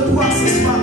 toi ce soir.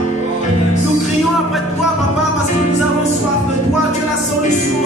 Nous crions après toi, Papa, parce que nous avons soif de toi. Tu es la solution,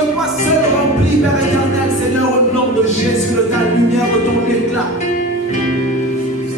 Que toi seul remplis, Père éternel, Seigneur, au nom de Jésus, de ta lumière, de ton éclat.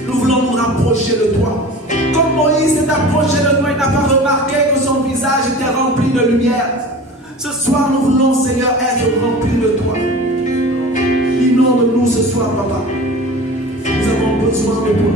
Nous voulons nous rapprocher de toi. Comme Moïse s'est approché de toi, il n'a pas remarqué que son visage était rempli de lumière. Ce soir, nous voulons, Seigneur, être remplis de toi. Inonde-nous ce soir, Papa. Nous avons besoin de toi.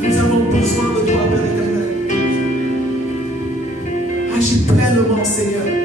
Nous avons besoin de toi, Père éternel. Agis pleinement, Seigneur.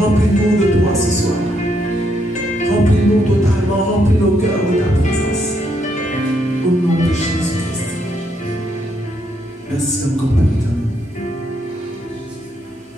Remplis-nous de toi ce soir. Remplis-nous totalement, remplis nos cœurs de ta présence. Au nom de Jésus-Christ. Merci encore, Père.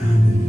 Amen.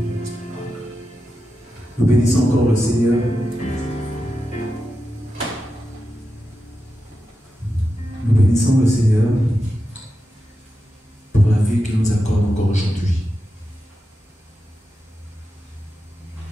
Nous bénissons encore le Seigneur. Nous bénissons le Seigneur pour la vie qu'il nous accorde encore aujourd'hui.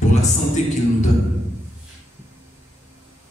Pour la santé qu'il nous donne.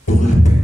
Pour la paix,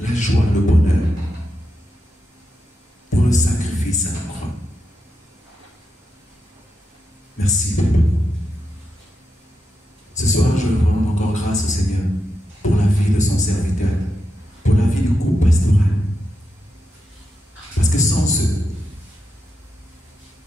la joie, le bonheur. Pour sacrifice à la croix. Merci, Papa. Ce soir, je rendre encore grâce au Seigneur pour la vie de son serviteur, pour la vie du groupe pastoral. Parce que sans eux,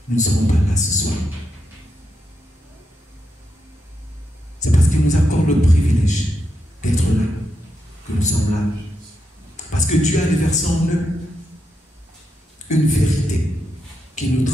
nous ne serons pas là ce soir. C'est parce qu'ils nous accordent le privilège d'être là que nous sommes là. Parce que Dieu a déversé en eux une vérité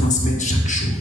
transmettent chaque jour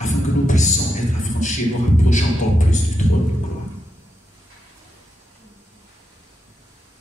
afin que nous puissions être affranchis et nous rapprocher encore plus du trône de gloire.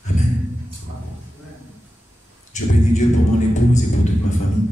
Amen. Je bénis Dieu pour mon épouse et pour toute ma famille.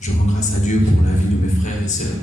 Je rends grâce à Dieu pour la vie de mes frères et sœurs,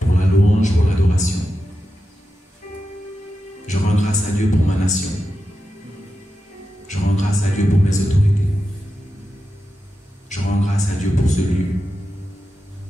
pour la louange, pour l'adoration. Je rends grâce à Dieu pour ma nation. Je rends grâce à Dieu pour mes autorités. Je rends grâce à Dieu pour ce lieu.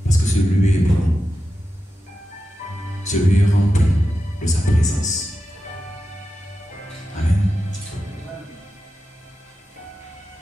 Parce que ce lieu est bon. Ce lieu est rempli de sa présence. Amen.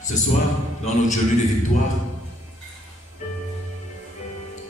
Ce soir, dans notre journée de victoire,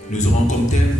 nous aurons comme thème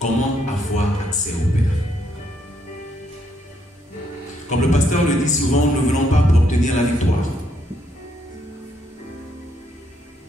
comment avoir accès au Père. Comme le pasteur le dit souvent, nous ne venons pas pour obtenir la victoire.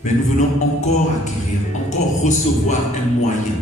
Mais nous venons encore acquérir, encore recevoir un moyen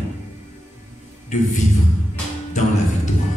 de vivre dans la victoire.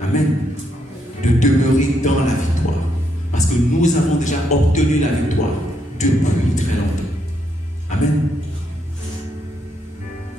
Amen. De demeurer dans la victoire. Parce que nous avons déjà obtenu la victoire depuis très longtemps. Amen.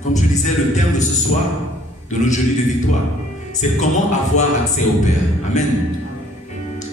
Comme je disais, le thème de ce soir, de notre jeudi de victoire, c'est comment avoir accès au Père. Amen.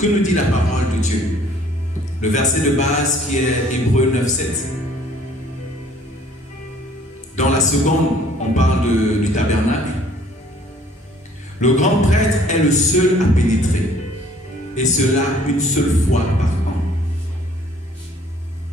Que nous dit la parole de Dieu? Le verset de base qui est Hébreu 9, 7. Dans la seconde, on parle du tabernacle. Le grand prêtre est le seul à pénétrer, et cela une seule fois par an.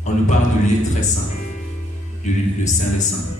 On nous parle du lieu très saint, du lieu saint des saints.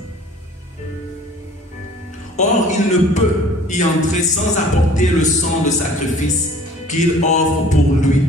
Or, il ne peut y entrer sans apporter le sang de sacrifice qu'il offre pour lui,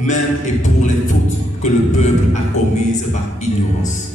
même et pour les fautes que le peuple a commises par ignorance.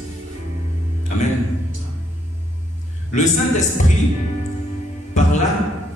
Amen. Le Saint-Esprit, par là,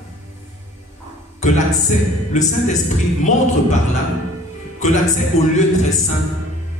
que l'accès, le Saint-Esprit montre par là que l'accès au lieu très saint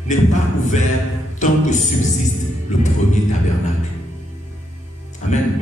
n'est pas ouvert tant que subsiste le premier tabernacle. Amen.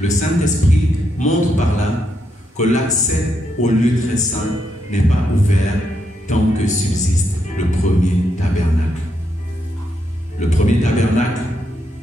Le Saint-Esprit montre par là que l'accès au lieu très saint n'est pas ouvert tant que subsiste le premier tabernacle. Le premier tabernacle,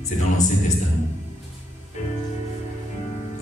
c'est dans l'Ancien Testament.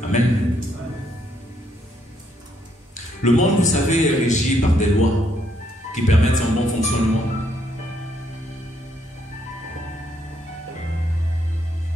Amen. Le monde, vous savez, est régi par des lois qui permettent son bon fonctionnement.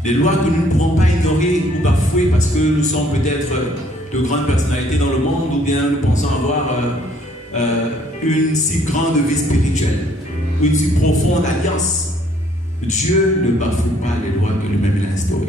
Des lois que nous ne pourrons pas ignorer ou bafouer parce que nous sommes peut-être de grandes personnalités dans le monde ou bien nous pensons avoir euh, euh, une si grande vie spirituelle, une si profonde alliance. Dieu ne bafoue pas les lois que lui-même a instaurées.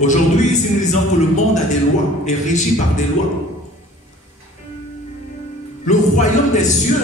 Aujourd'hui, si nous disons que le monde a des lois, est régi par des lois, le royaume des cieux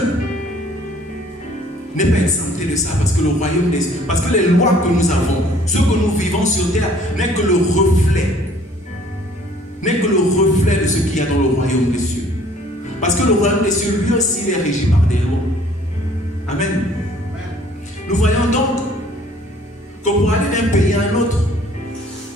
n'est pas exempté de ça parce que le royaume des cieux, parce que les lois que nous avons, ce que nous vivons sur terre, n'est que le reflet, n'est que le reflet de ce qu'il y a dans le royaume des cieux. Parce que le royaume des cieux, lui aussi, est régi par des lois. Amen. Nous voyons donc que pour aller d'un pays à un autre,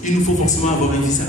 il nous faut forcément avoir un visa.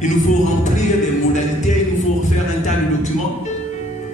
Il nous faut remplir des modalités, il nous faut faire un tas de documents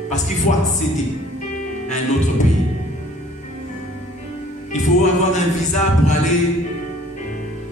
parce qu'il faut accéder à un autre pays. Il faut avoir un visa pour aller,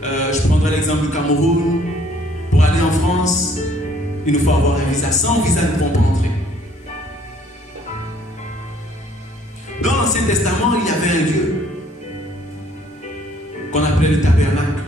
euh, je prendrai l'exemple du Cameroun, pour aller en France, il nous faut avoir un visa. Sans visa, nous ne pouvons entrer. Dans l'Ancien Testament, il y avait un lieu qu'on appelait le tabernacle.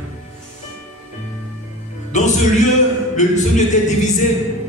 Dans ce lieu, ce lieu était divisé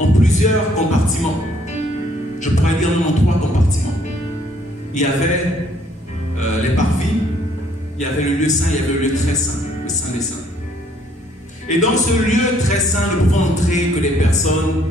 en plusieurs compartiments. Je pourrais dire en trois compartiments. Il y avait euh, les parvis, il y avait le lieu saint, il y avait le lieu très saint, le saint des saints. Et dans ce lieu très saint ne pouvaient entrer que les personnes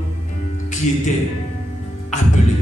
qui étaient appelées.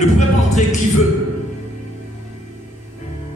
Ne pouvait pas entrer qui veut,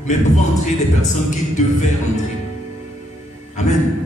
mais pouvaient entrer des personnes qui devaient entrer. Amen.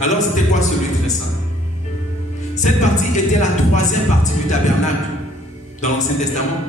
Alors c'était quoi ce lieu très saint? Cette partie était la troisième partie du tabernacle dans l'Ancien Testament.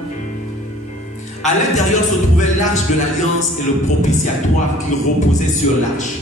À l'intérieur se trouvait l'arche de l'alliance et le propitiatoire qui reposait sur l'arche.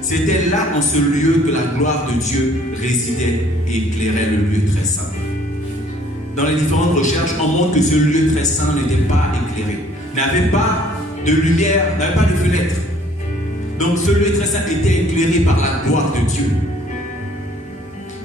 C'était là, en ce lieu, que la gloire de Dieu résidait et éclairait le lieu très saint. Dans les différentes recherches, on montre que ce lieu très saint n'était pas éclairé, n'avait pas de lumière, n'avait pas de fenêtre. Donc ce lieu très saint était éclairé par la gloire de Dieu.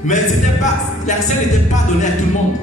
Mais l'accès n'était pas donné à tout le monde.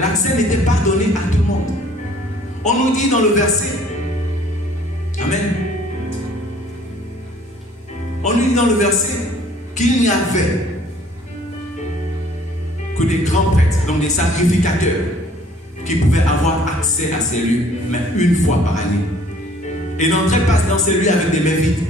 L'accès n'était pas donné à tout le monde. On nous dit dans le verset, Amen. On nous dit dans le verset qu'il n'y avait que des grands prêtres, donc des sacrificateurs, qui pouvaient avoir accès à ces lieux, mais une fois par année. Et n'entrait pas dans ces lieux avec des mains vides,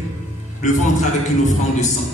devant entrer avec une offrande de sang.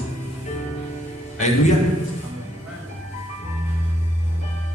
Alléluia.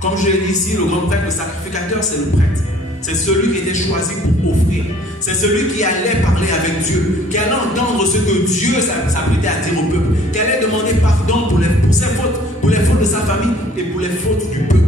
Comme je l'ai dit ici, le grand prêtre, le sacrificateur, c'est le prêtre. C'est celui qui était choisi pour offrir. C'est celui qui allait parler avec Dieu, qui allait entendre ce que Dieu s'apprêtait à dire au peuple, qui allait demander pardon pour, les, ses fautes, pour les fautes de sa famille et pour les fautes du peuple.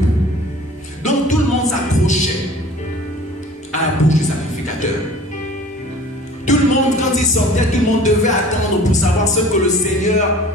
Donc tout le monde s'approchait à la bouche du sacrificateur. Tout le monde, quand il sortait, tout le monde devait attendre pour savoir ce que le Seigneur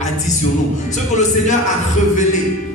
a dit sur nous, ce que le Seigneur a révélé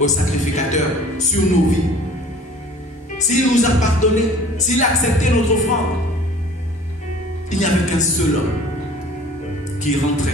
au sacrificateur sur nos vies. S'il nous a pardonné, s'il a accepté notre offrande, il n'y avait qu'un seul homme qui rentrait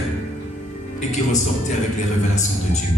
et qui ressortait avec les révélations de Dieu.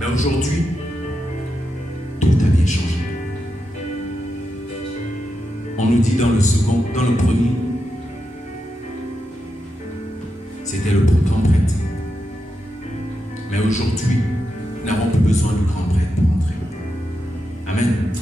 Mais aujourd'hui, tout a bien changé. On nous dit dans le second, dans le premier, c'était le. Mais aujourd'hui, nous n'avons plus besoin du grand prêtre pour entrer. Amen.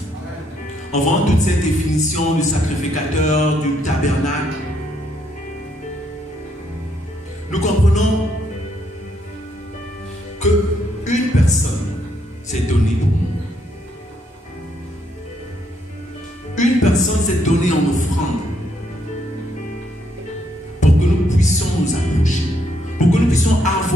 En voyant toute cette définition du sacrificateur, du tabernacle,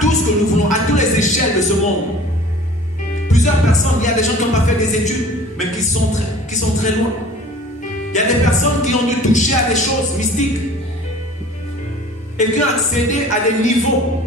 tout ce que nous voulons, à toutes les échelles de ce monde. Plusieurs personnes, il y a des gens qui n'ont pas fait des études, mais qui sont très, qui sont très loin. Il y a des personnes qui ont dû toucher à des choses mystiques et qui ont accédé à des niveaux,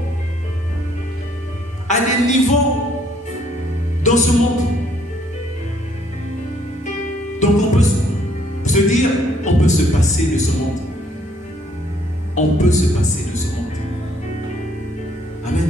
à des niveaux dans ce monde. Donc on peut se dire, on peut se passer de ce monde. On peut se passer de ce monde. Amen.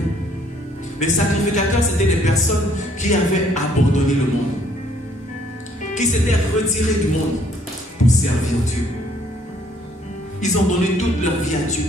Les sacrificateurs, c'était des personnes qui avaient abandonné le monde, qui s'étaient retirés du monde pour servir Dieu. Ils ont donné toute leur vie à Dieu.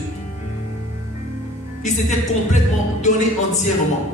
Ils s'étaient complètement donnés entièrement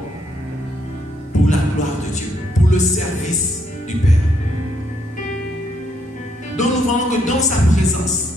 pour la gloire de Dieu, pour le service du Père. Donc nous voyons que dans sa présence,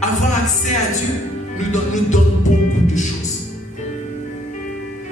avoir accès à Dieu nous donne, beaucoup de choses.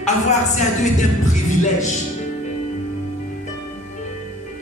Avoir accès à Dieu est un privilège.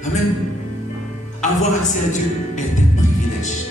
Amen. Avoir accès à Dieu est un privilège.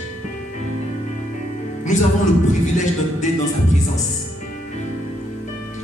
Nous avons le privilège d'être dans sa présence.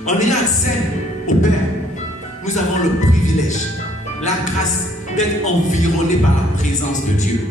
En ayant accès au Père, nous avons le privilège, la grâce d'être environné par la présence de Dieu.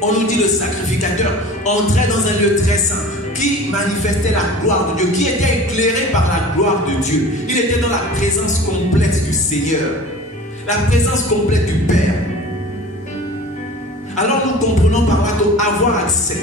On nous dit le sacrificateur entrait dans un lieu très saint qui manifestait la gloire de Dieu, qui était éclairé par la gloire de Dieu. Il était dans la présence complète du Seigneur, la présence complète du Père. Alors nous comprenons par là qu'avoir accès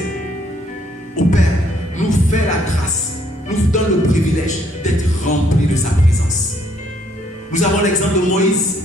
au Père nous fait la grâce, nous donne le privilège d'être rempli de sa présence. Nous avons l'exemple de Moïse.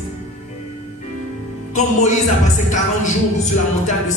Comme Moïse a passé 40 jours sur la montagne de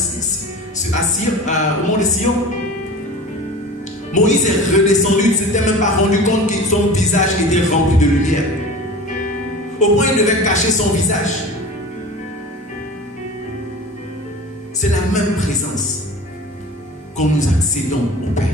euh, au mont de Sion, Moïse est redescendu, il ne s'était même pas rendu compte que son visage était rempli de lumière. Au point, il devait cacher son visage. C'est la même présence quand nous accédons au Père.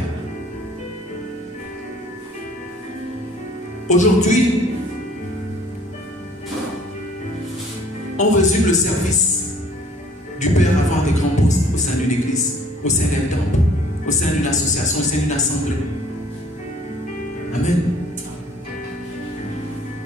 Aujourd'hui, on résume le service du Père avoir des grands postes au sein d'une église, au sein d'un temple, au sein d'une association, au sein d'une assemblée. Amen.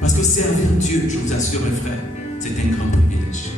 Parce que servir Dieu, je vous assure, mes frères, c'est un grand privilège.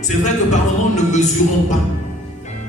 C'est vrai que par moments, nous ne mesurons pas.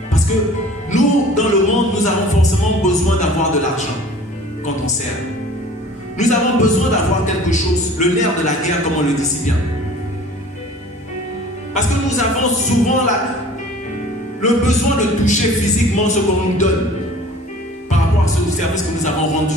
Parce que nous, dans le monde, nous avons forcément besoin d'avoir de l'argent quand on sert. Nous avons besoin d'avoir quelque chose, le nerf de la guerre, comme on le dit si bien. Parce que nous avons souvent la, le besoin de toucher physiquement ce qu'on nous donne par rapport à ce service que nous avons rendu.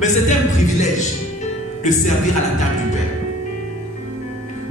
Mais c'est un privilège de servir à la table du Père.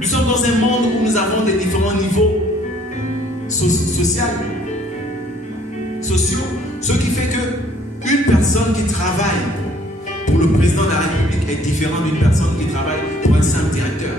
Nous sommes dans un monde où nous avons des différents niveaux so sociaux, sociaux, ce qui fait que une personne qui travaille pour le président de la République est différente d'une personne qui travaille pour un simple directeur.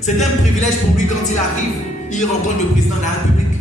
C'est un privilège pour lui quand il arrive, il rencontre le président de la République.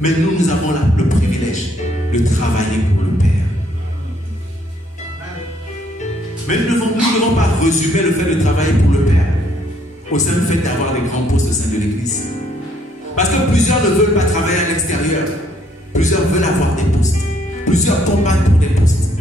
Mais nous, nous avons le privilège de travailler pour le Père. Mais nous ne devons, devons pas résumer le fait de travailler pour le Père au simple fait d'avoir des grands postes au sein de l'Église. Parce que plusieurs ne veulent pas travailler à l'extérieur. Plusieurs veulent avoir des postes. Plusieurs combattent pour des postes.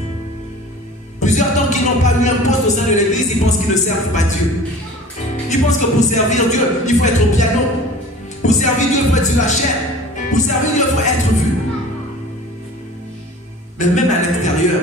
Plusieurs, tant qu'ils n'ont pas eu un poste au sein de l'Église, ils pensent qu'ils ne servent pas Dieu. Ils pensent que pour servir Dieu, il faut être au piano. Pour servir Dieu, il faut être sur la chair. Servir Dieu, il faut être vu. Mais même à l'extérieur,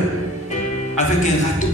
avec un râteau,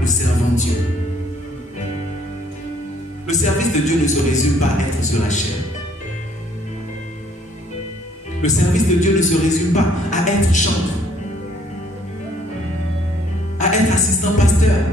nous servons Dieu. Le service de Dieu ne se résume pas à être sur la chair. Le service de Dieu ne se résume pas à être chanteur, à être assistant pasteur,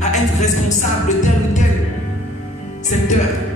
à être responsable de tel ou tel secteur.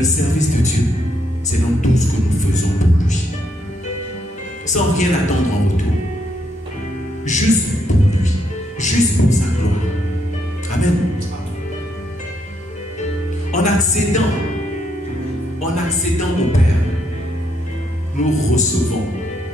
Le service de Dieu, c'est dans tout ce que nous faisons pour lui. Sans rien attendre en retour. Juste pour lui. Juste pour sa gloire. Amen. En accédant, en accédant au Père, nous recevons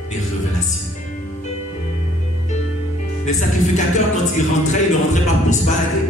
des révélations. Les sacrificateurs, quand ils rentraient, ils ne rentraient pas pour se balader.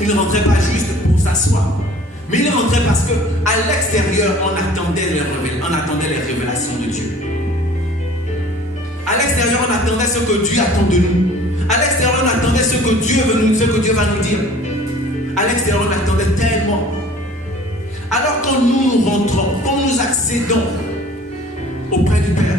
Ils ne rentraient pas juste pour s'asseoir. Mais ils rentraient parce que à l'extérieur, on attendait les, on attendait les révélations de Dieu. À l'extérieur, on attendait ce que Dieu attend de nous. À l'extérieur, on attendait ce que Dieu veut nous, ce que Dieu va nous dire. À l'extérieur, on attendait tellement. Alors quand nous rentrons, quand nous accédons auprès du Père,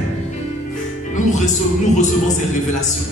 nous recevons ces révélations.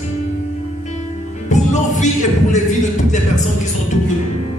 Pour nos vies et pour les vies de toutes les personnes qui sont autour de nous.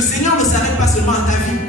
Le Seigneur ne s'arrête pas seulement à ta vie,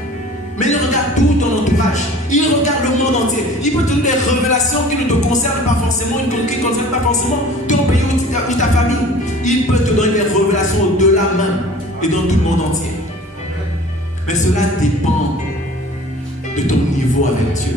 mais il regarde tout ton entourage. Il regarde le monde entier. Il peut te donner des révélations qui ne te concernent pas forcément, qui ne concernent pas forcément ton pays ou ta, famille. Il peut te donner des révélations au-delà même et dans tout le monde entier. Mais cela dépend de ton niveau avec Dieu.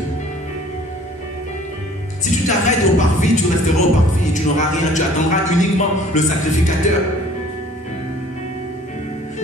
Si tu t'arrêtes au parvis, tu resteras au parvis et tu n'auras rien. Tu attendras uniquement le sacrificateur.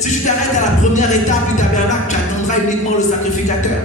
Si tu t'arrêtes à la première étape du tabernacle, tu attendras uniquement le sacrificateur.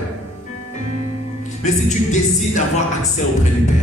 Mais si tu décides d'avoir accès auprès du Père,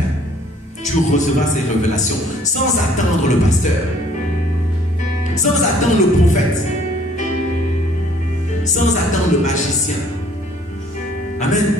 tu recevras ces révélations sans attendre le pasteur, sans attendre le prophète, sans attendre le magicien. Amen.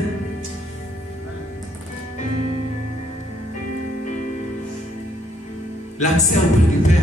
L'accès auprès du Père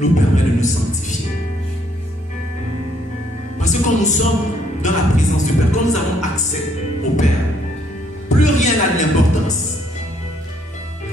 nous permet de nous sanctifier. Quand nous sommes dans la présence du Père, quand nous avons accès au Père, plus rien n'a d'importance.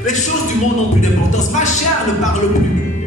Les choses du monde n'ont plus d'importance. Ma chair ne parle plus.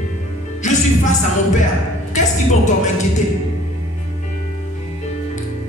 Je suis face à mon Père. Qu'est-ce qui peut encore m'inquiéter?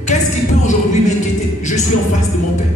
Qu'est-ce qui peut aujourd'hui m'inquiéter? Je suis en face de mon Père.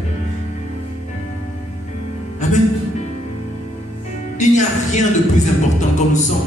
Amen. Il n'y a rien de plus important quand nous sommes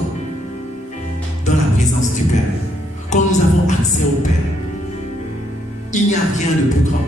Il n'y a rien de plus grand.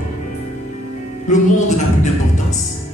Le monde n'a plus d'importance.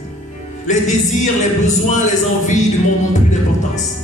Les désirs, les besoins, les envies du monde n'ont plus d'importance.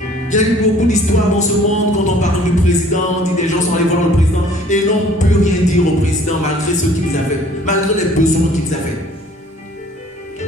Il y a eu beaucoup d'histoires dans ce monde quand on parle du président, dit des gens sont allés voir le président et n'ont plus rien dire au président malgré ce qu'ils avaient, malgré les besoins qu'ils avaient.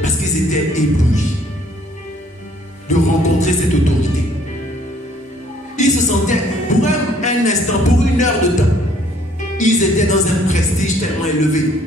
Parce qu'ils étaient éblouis de rencontrer cette autorité. Ils étaient dans un prestige tellement élevé.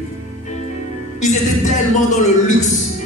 Ils étaient tellement dans le luxe.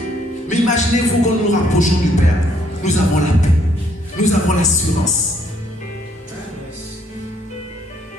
Mais imaginez-vous quand nous nous rapprochons du Père, nous avons la paix, nous avons l'assurance.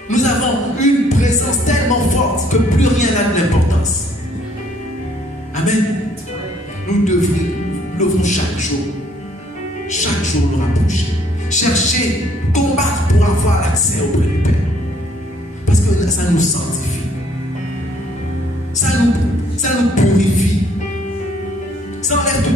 Nous avons une présence tellement forte que plus rien n'a de l'importance. Amen. Nous devons, nous devons chaque jour,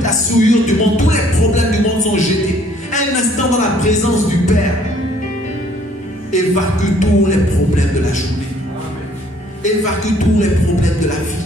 la souillure du monde. Tous les problèmes du monde sont jetés. Un instant dans la présence du Père évacue tous les problèmes de la journée. évacue tous les problèmes de la vie.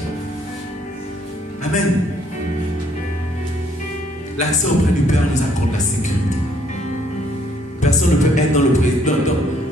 Amen. L'accès auprès du Père nous accorde la sécurité. Personne ne peut être dans, le,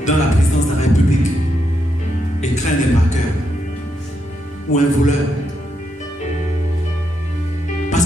dans- la présidence de la République et craindre un marqueur ou un voleur.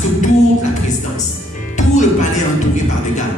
Parce que toute la présidence, tout le palais est entouré par des gardes.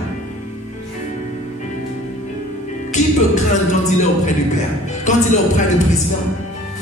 Qui peut craindre quand il est auprès du Père, quand il est auprès du président?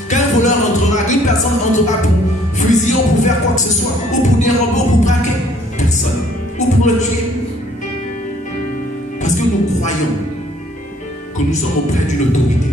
Qu'un voleur entrera, qu'une personne entrera pour fusiller ou pour faire quoi que ce soit, ou pour dérober ou pour braquer Personne. Ou pour le tuer. Parce que nous croyons que nous sommes auprès d'une autorité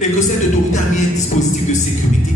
et que cette autorité a mis un dispositif de sécurité.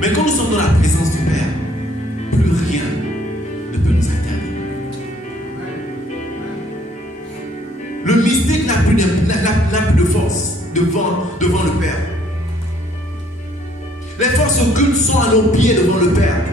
Mais quand nous sommes dans la présence du Père, devant, devant le Père. Les forces occultes sont à nos pieds devant le Père.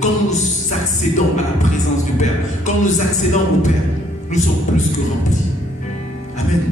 Quand nous accédons à la présence du Père, quand nous accédons au Père, nous sommes plus que remplis. Amen.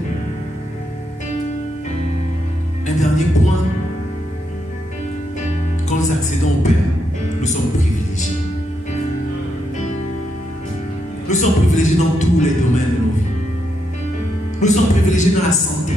Un dernier point. Quand nous accédons au Père, nous sommes privilégiés. Nous sommes privilégiés dans tous les domaines de nos. Nous sommes privilégiés dans la santé.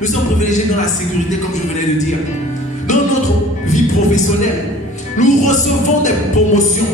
Nous sommes privilégiés dans la sécurité, comme je venais de dire. Dans notre vie professionnelle, nous recevons des promotions.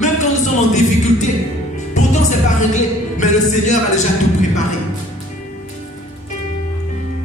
Même quand nous sommes en difficulté, pourtant c'est pas réglé, mais le Seigneur a déjà tout préparé.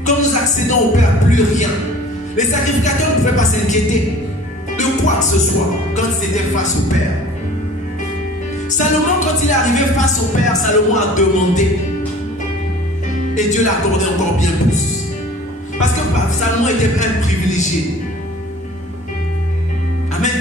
Quand nous accédons au Père, plus rien. Les sacrificateurs ne pouvaient pas s'inquiéter de quoi que ce soit quand ils étaient face au Père. Salomon, quand il est arrivé face au Père, Salomon a demandé. Et Dieu l'a accordé encore bien plus. Parce que bah, Salomon était un privilégié. Amen.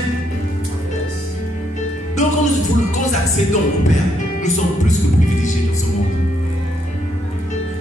Donc quand nous, quand nous accédons au Père, nous sommes plus que privilégiés dans ce monde.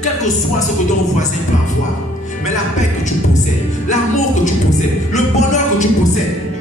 Quel que soit ce que ton voisin peut avoir, mais la paix que tu possèdes, l'amour que tu possèdes, le bonheur que tu possèdes,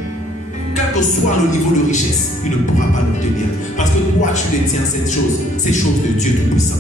quel que soit le niveau de richesse, il ne pourra pas l'obtenir. Parce que toi, tu détiens cette chose, ces choses de Dieu Tout-Puissant,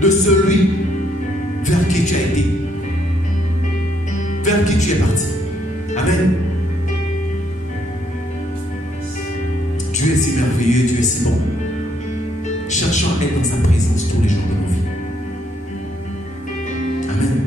de celui vers qui tu as été, vers qui tu es parti. Amen. Dieu est si merveilleux, Dieu est si bon. Cherchons à être dans sa présence tous les jours de nos vies. Amen.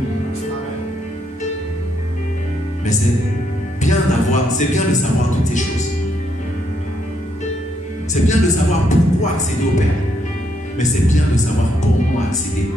Mais c'est bien d'avoir, c'est bien de savoir toutes ces choses. C'est bien de savoir pourquoi accéder au Père. Mais c'est bien de savoir comment accéder.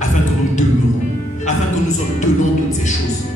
Afin que nous demeurons. Afin que nous obtenons toutes ces choses.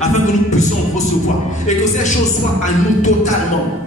Afin que nous puissions recevoir. Et que ces choses soient à nous totalement.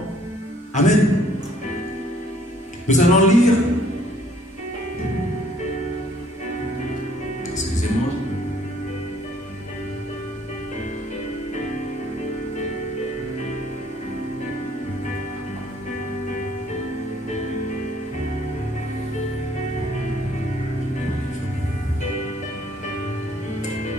Amen. Nous allons lire.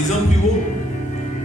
Lisant plus haut,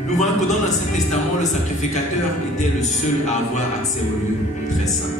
nous voyons que dans l'Ancien Testament, le sacrificateur était le seul à avoir accès au lieu très saint,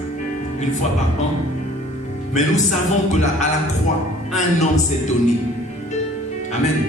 une fois par an. Mais nous savons que là, à la croix, un homme s'est donné. Amen.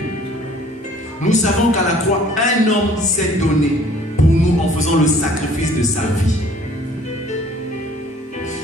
Nous savons qu'à la croix, un homme s'est donné pour nous en faisant le sacrifice de sa vie.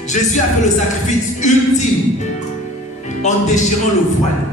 Jésus a fait le sacrifice ultime en déchirant le voile.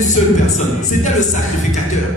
Seule personne. C'était le sacrificateur.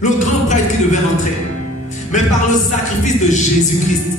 Le grand prêtre qui devait rentrer. Mais par le sacrifice de Jésus-Christ,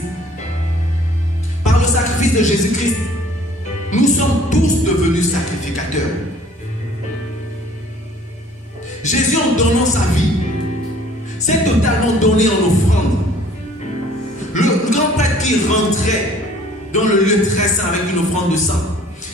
par le sacrifice de Jésus-Christ, nous sommes tous devenus sacrificateurs. Jésus, en donnant sa vie, s'est totalement donné en offrande. Le grand prêtre qui rentrait dans le lieu très saint avec une offrande de sang,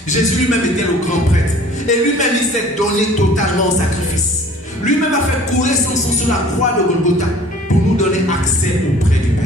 Jésus lui-même était le grand prêtre. Et lui-même, il s'est donné totalement au sacrifice. Lui-même a fait couler son sang sur la croix de Golgotha pour nous donner accès auprès du Père.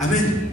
Amen.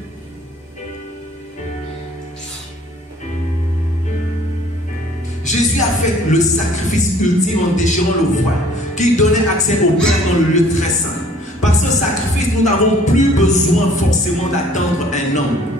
Jésus a fait le sacrifice ultime en déchirant le voile qui donnait accès au Père dans le lieu très saint. Par ce sacrifice, nous n'avons plus besoin forcément d'attendre un homme.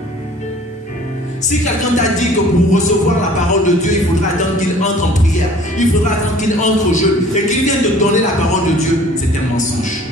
Si quelqu'un t'a dit que pour recevoir la parole de Dieu, il faudra attendre qu'il entre en prière, il faudra attendre qu'il entre au jeu et qu'il vienne te donner la parole de Dieu, c'est un mensonge.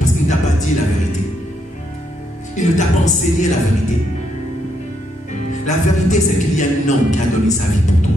Parce qu'il ne t'a pas dit la vérité. Il ne t'a pas enseigné la vérité. La vérité, c'est qu'il y a un homme qui a donné sa vie pour toi.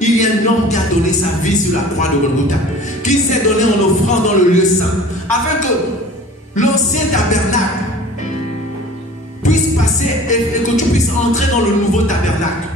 Il y a un homme qui a donné sa vie sur la croix de Golgotha, qui s'est donné en offrant dans le lieu saint, afin que l'ancien tabernacle puisse passer et, que tu puisses entrer dans le nouveau tabernacle.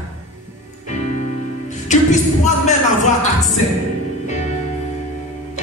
Tu puisses toi-même avoir accès.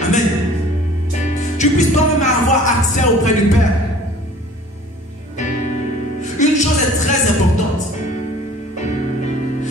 Amen. Tu puisses toi-même avoir accès auprès du Père. Une chose est très importante.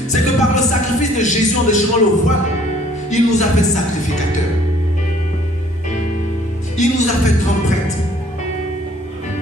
C'est que par le sacrifice de Jésus en déchirant le voile, il nous a fait sacrificateurs. Il nous a fait grand prêtre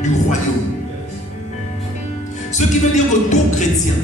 royaume. Ce qui veut dire que tout chrétien,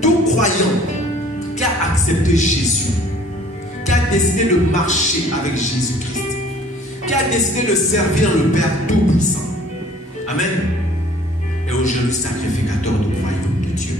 tout croyant qui a accepté Jésus, qui a décidé de marcher avec Jésus-Christ, qui a décidé de servir le Père Tout-Puissant, Amen, est aujourd'hui sacrificateur du royaume de Dieu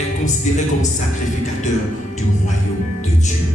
est considéré comme sacrificateur du royaume de Dieu.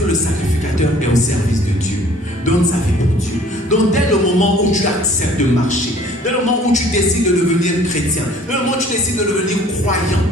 Que le sacrificateur est au service de Dieu, donne sa vie pour Dieu. Donc dès le moment où tu acceptes de marcher, dès le moment où tu décides de devenir chrétien, dès le moment où tu décides de devenir croyant,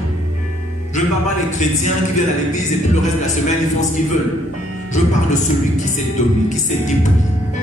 je ne parle pas des chrétiens qui viennent à l'église et puis le reste de la semaine ils font ce qu'ils veulent. Je parle de celui qui s'est donné, qui s'est dépouillé,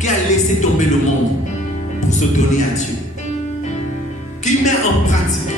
qui a laissé tomber le monde pour se donner à Dieu, qui met en pratique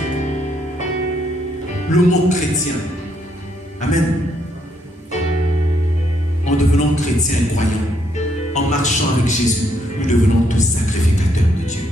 le mot chrétien. Amen. En devenant chrétien et croyant, en marchant avec Jésus, nous devenons tous sacrificateurs de Dieu.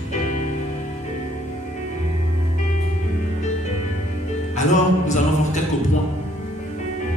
Alors, nous allons voir quelques points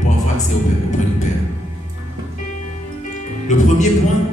pour avoir accès au Père, du Père. Le premier point,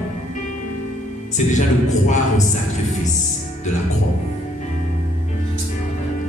c'est déjà de croire au sacrifice de la croix.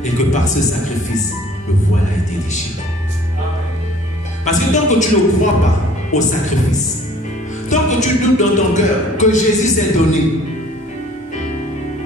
Et que par ce sacrifice, le voile a été déchiré. Parce que tant que tu ne crois pas au sacrifice, tant que tu doutes dans ton cœur que Jésus s'est donné,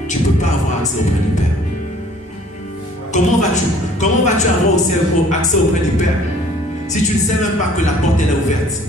tu ne peux pas avoir accès auprès du Père. Comment vas-tu? Comment vas-tu avoir aussi accès auprès du Père? Si tu ne sais même pas que la porte elle est ouverte.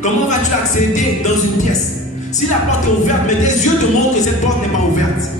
Comment vas-tu accéder dans une pièce? Si la porte est ouverte, mais tes yeux te montrent que cette porte n'est pas ouverte.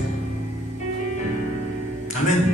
Amen.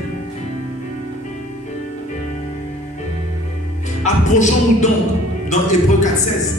Approchons-nous donc, dans Hébreu 4.16,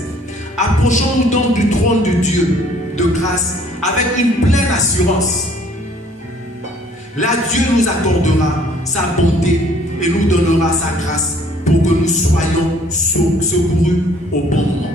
approchons-nous donc du trône de Dieu de grâce avec une pleine assurance. Là, Dieu nous accordera sa bonté et nous donnera sa grâce pour que nous soyons secourus au bon moment.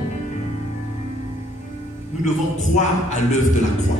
Nous devons croire à l'œuvre de la croix.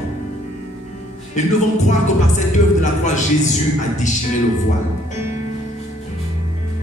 Et nous devons croire que par cette œuvre de la croix, Jésus a déchiré le voile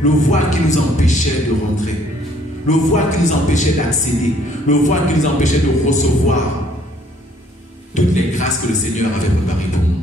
le voile qui nous empêchait de rentrer, le voile qui nous empêchait d'accéder, le voile qui nous empêchait de recevoir toutes les grâces que le Seigneur avait préparées pour nous.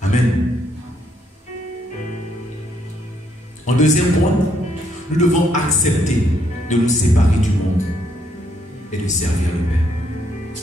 Amen. En deuxième point, nous devons accepter de nous séparer du monde et de servir le Père.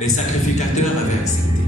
Les sacrificateurs avaient accepté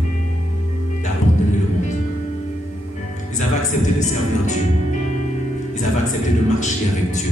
d'abandonner le monde. Ils avaient accepté de servir Dieu. Ils avaient accepté de marcher avec Dieu.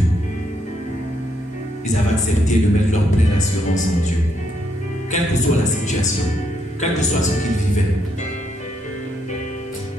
Ils avaient accepté de mettre leur pleine assurance en Dieu. Quelle que soit la situation, quel que soit ce qu'ils vivaient,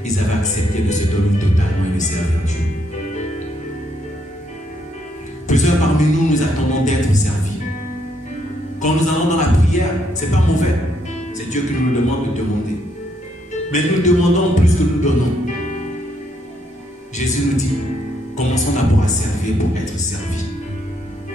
ils avaient accepté de se donner totalement et de servir Dieu. Plusieurs parmi nous, nous attendons d'être servis. Quand nous allons dans la prière, ce n'est pas mauvais. C'est Dieu qui nous demande de demander. Mais nous demandons plus que nous donnons. Jésus nous dit, commençons d'abord à servir pour être servi.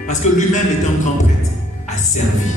Parce que lui-même est un grand prêtre, a servi.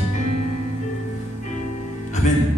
Amen.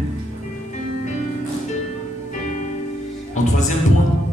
En troisième point,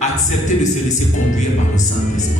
accepter de se laisser conduire par le Saint-Esprit.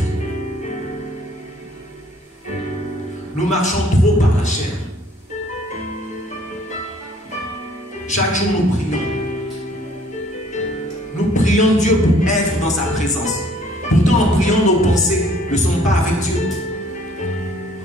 Nous marchons trop par la chair. Chaque jour, nous prions. Nous prions Dieu pour être dans sa présence. Pourtant, en priant, nos pensées ne sont pas avec Dieu.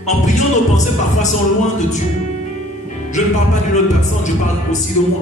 En priant, nos pensées parfois sont loin de Dieu. Je ne parle pas d'une autre personne, je parle aussi de moi.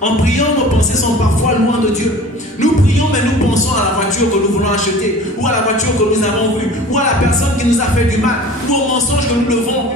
En priant, nos pensées sont parfois loin de Dieu. Nous prions, mais nous pensons à la voiture que nous voulons acheter, ou à la voiture que nous avons vue, ou à la personne qui nous a fait du mal, ou au mensonge que nous devons,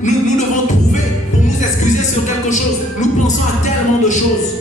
nous, nous devons trouver pour nous excuser sur quelque chose. Nous pensons à tellement de choses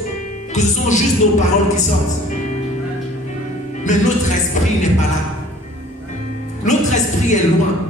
que ce sont juste nos paroles qui sortent. Mais notre esprit n'est pas là. Notre esprit est loin.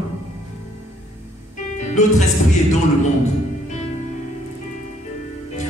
Notre esprit est dans le monde.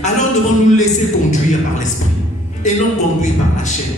Alors devons nous laisser conduire par l'esprit et non conduire par la chair?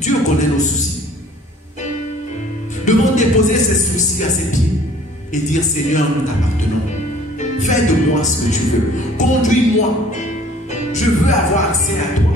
Dieu connaît nos soucis. Devons déposer ces soucis à ses pieds et dire Seigneur, nous t'appartenons. Fais de moi ce que tu veux. Conduis-moi. Je veux avoir accès à toi.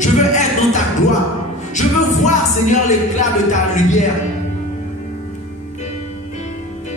Je veux être dans ta gloire. Je veux voir, Seigneur, l'éclat de ta lumière.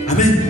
Amen.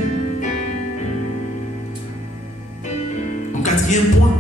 En quatrième point,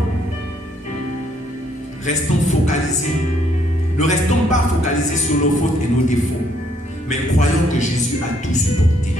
restons focalisés. Ne restons pas focalisés sur nos fautes et nos défauts, mais croyons que Jésus a tout supporté.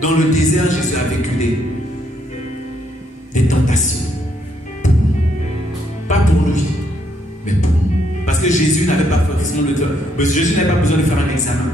Dans le désert, Jésus a vécu des le temps. Jésus n'avait pas besoin de faire un examen.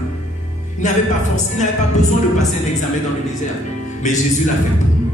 Il n'avait pas, forcément- il n'avait pas besoin de passer un examen dans le désert. Mais Jésus l'a fait pour nous.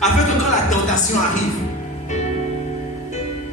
Afin que quand la tentation arrive,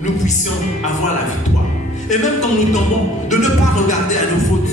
nous puissions avoir la victoire. Et même quand nous tombons, de ne pas regarder à nos fautes.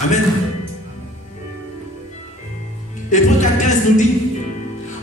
Amen. Hébreu 4.15 nous dit,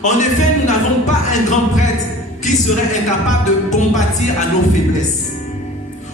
en effet, nous n'avons pas un grand prêtre qui serait incapable de combattre à nos faiblesses.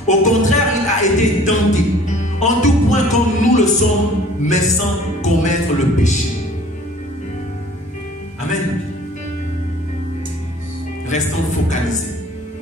Au contraire, il a été tenté, en tout point comme nous le sommes, mais sans commettre le péché. Amen. Restons focalisés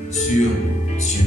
sur Dieu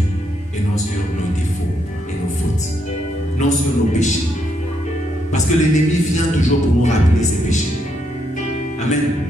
et non sur nos défauts et nos fautes, non sur nos péchés. Parce que l'ennemi vient toujours pour nous rappeler ses péchés. Amen.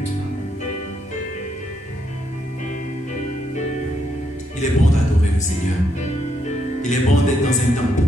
Il est bon d'être dans un temple.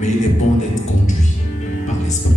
Mais il est bon d'être conduit par l'Esprit.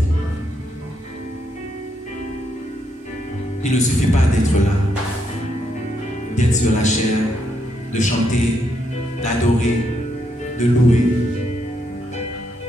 Il ne suffit pas d'être là, d'être sur la chair, de chanter, d'adorer, de louer.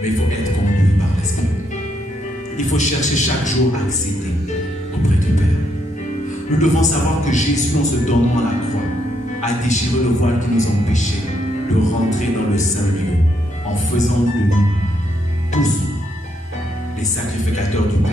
Mais il faut être conduit par l'Esprit. Il faut chercher chaque jour à accéder auprès du Père. Nous devons savoir que Jésus, en se donnant à la croix, a déchiré le voile qui nous empêchait de rentrer dans le saint lieu en faisant de nous tous les sacrificateurs du Père.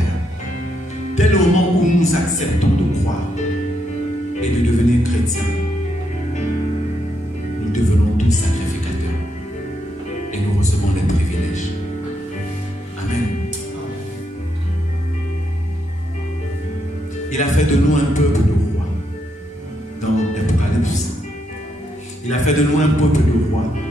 Dès le moment où nous acceptons de croire et de devenir chrétiens,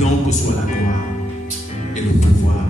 donc soit la gloire et le pouvoir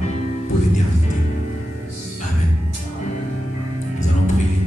pour l'éternité. Amen. Nous allons prier.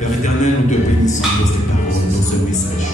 Père éternel, nous te bénissons de ces paroles, de ce message.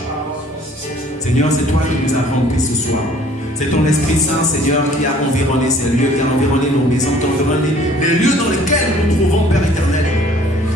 Seigneur, c'est toi qui nous as remplis ce soir. C'est ton Esprit Saint, Seigneur, qui a environné ces lieux, qui a environné nos maisons, qui a environné les lieux dans lesquels nous nous trouvons, Père éternel.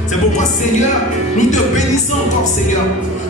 C'est pourquoi, Seigneur, nous te bénissons encore, Seigneur.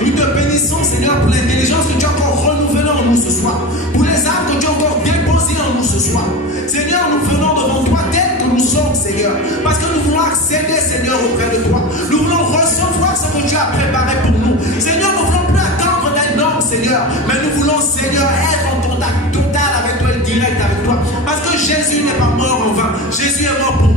Nous te bénissons, Seigneur, pour l'intelligence que tu as encore renouvelée en nous ce soir. Pour les âmes que tu as encore déposées en nous ce soir. Seigneur, nous venons devant toi tels que nous sommes, Seigneur. Parce que nous voulons accéder, Seigneur, auprès de toi. Nous voulons recevoir ce que tu as préparé pour nous. Seigneur, nous ne voulons plus attendre d'un homme, Seigneur. Mais nous voulons, Seigneur, être en contact total avec toi et direct avec toi. Parce que Jésus n'est pas mort en vain. Jésus est mort pour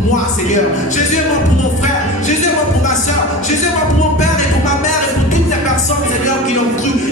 moi, Seigneur. Jésus est mort pour mon frère. Jésus est mort pour ma soeur. Jésus est mort pour mon père et pour ma mère et pour toutes les personnes, Seigneur, qui l'ont cru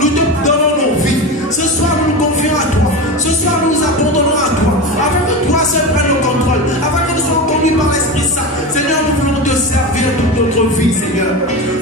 Nous te donnons nos vies. Ce soir, nous nous confions à toi. Ce soir, nous nous abandonnons à toi. Afin que toi seul prenne le contrôle. Afin que nous soyons conduits par l'Esprit Saint. Seigneur, nous voulons te servir toute notre vie, Seigneur.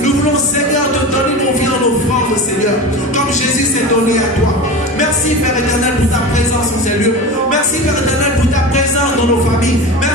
Nous voulons, Seigneur, te donner nos vies en offrande, Seigneur. Comme Jésus s'est donné à toi. Merci, Père éternel, pour ta présence en ces lieux. Merci, Père éternel, pour ta présence dans nos familles. Merci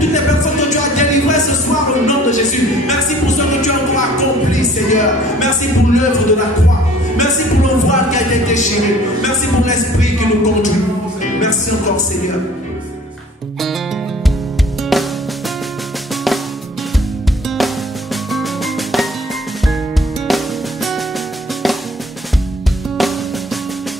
toutes les personnes que tu as délivrées ce soir au nom de Jésus. Merci pour ce que tu as encore accompli Seigneur. Merci pour l'œuvre de la croix. Merci pour le voile qui a été déchiré. Merci pour l'esprit qui nous conduit. Merci encore, Seigneur.